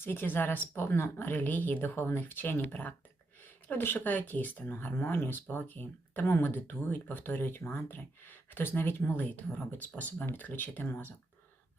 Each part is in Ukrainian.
світі зараз повно релігій, духовних вчень і практик. Люди шукають істину, гармонію, спокій, тому медитують, повторюють мантри, хтось навіть молитву робить способом відключити мозок.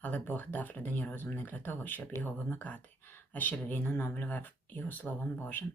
Але Бог дав людині розум не для того, щоб його вимикати, а щоб він оновлював його Словом Божим.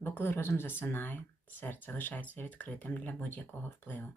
Бо коли розум засинає, серце лишається відкритим для будь-якого впливу.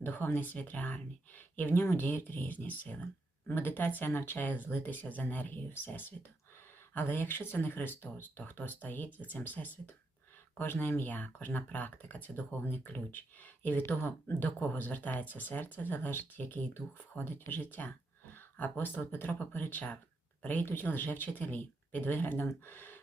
Духовний світ реальний, і в ньому діють різні сили. Медитація навчає злитися з енергією Всесвіту. Але якщо це не Христос, то хто стоїть за цим Всесвітом? Кожне ім'я, кожна практика це духовний ключ, і від того, до кого звертається серце, залежить, який дух входить в життя. Апостол Петро попереджав: прийдуть лжевчителі, під виглядом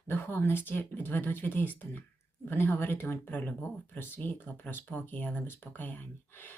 духовності відведуть від істини. Вони говоритимуть про любов, про світло, про спокій, але без покаяння,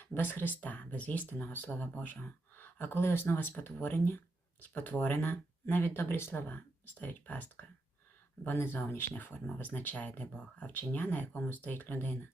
без Христа, без істинного Слова Божого. А коли основа спотворення, спотворена, навіть добрі слова стають пасткою. Бо не зовнішня форма визначає, де Бог, а вчення, на якому стоїть людина.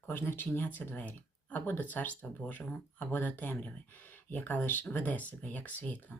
Кожне вчення це двері або до Царства Божого, або до темряви, яка лише веде себе як світло.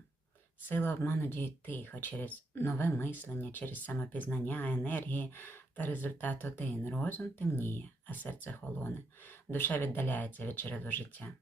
Сила обману діє тихо через нове мислення, через самопізнання, енергії та результат один. Розум темніє, а серце холоне, душа віддаляється від джерелу життя.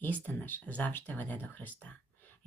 Істина ж завжди веде до Христа.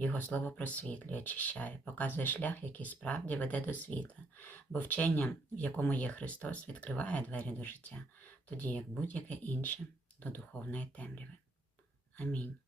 Його слово просвітлює, очищає, показує шлях, який справді веде до світла, бо вчення, в якому є Христос, відкриває двері до життя, тоді як будь-яке інше до духовної темряви. Амінь.